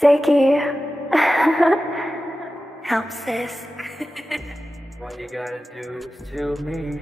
Seiki. Help, sis. What you gotta do is tell me.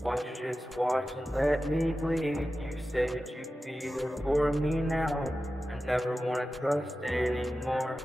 Why you just watch and let me bleed? You said you'd be there for me now. I never wanna trust anymore.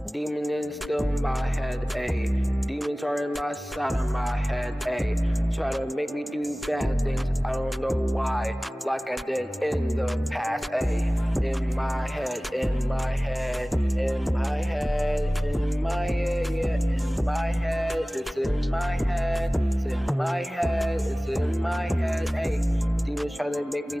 Demon is still in my head, ayy. Demons are in my side of my head, ayy. Try to make me do bad things, I don't know why. Like I did in the past, ayy. In my head, in my head, in my head, in my head, yeah. In my head, it's in my head, it's in my head, it's in my head, ayy. Demons try to make me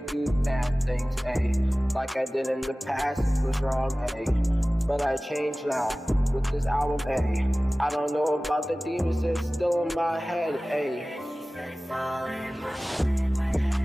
do bad things, ayy. Like I did in the past, it was wrong, ayy but I changed now with this album, ayy. I don't know about the demons, it's still in my head, ayy.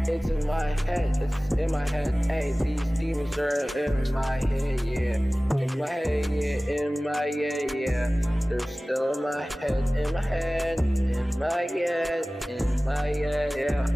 It's in my head, it's in my head, ayy. These demons are in my head, yeah. In my head, yeah, in my head, yeah. They're still in my head, in my head, in my head, in my head, yeah.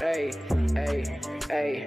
Hey, hey, hey.